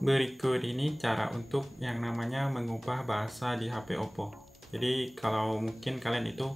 Berikut ini cara untuk yang namanya mengubah bahasa di HP Oppo. Jadi kalau mungkin kalian itu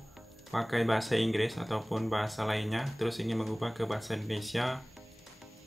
pakai bahasa Inggris ataupun bahasa lainnya, terus ingin mengubah ke bahasa Indonesia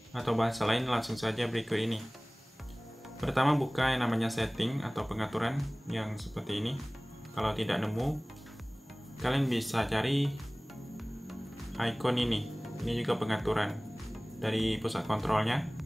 atau bahasa lain, langsung saja berikut ini. Pertama buka yang namanya setting atau pengaturan yang seperti ini. Kalau tidak nemu, kalian bisa cari icon ini. Ini juga pengaturan dari pusat kontrolnya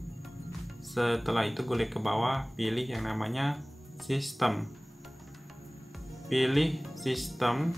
setelah itu kulik ke bawah, pilih yang namanya sistem. Pilih sistem.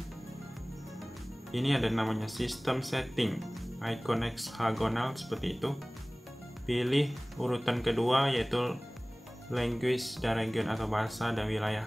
Ini ada namanya sistem setting. Icon hexagonal seperti itu. Pilih urutan kedua yaitu language dan region atau bahasa dan wilayah.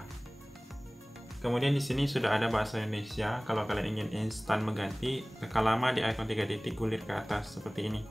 Kemudian di sini sudah ada bahasa Indonesia. Kalau kalian ingin instan mengganti, tekan lama di icon 3 titik kulit ke atas seperti ini.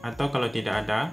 Atau kalau tidak ada,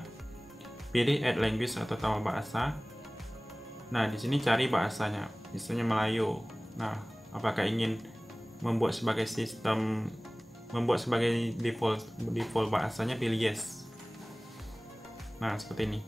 Pilih add language atau tambah bahasa. Nah, di sini cari bahasanya, misalnya Melayu. Nah, apakah ingin membuat sebagai sistem membuat sebagai default default bahasanya pilih yes. Nah, seperti ini.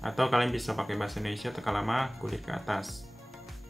Atau kalian bisa pakai bahasa Indonesia tekan lama kulit ke atas.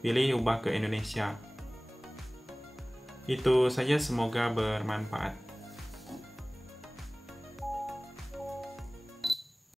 Pilih ubah ke Indonesia. Itu saja semoga bermanfaat.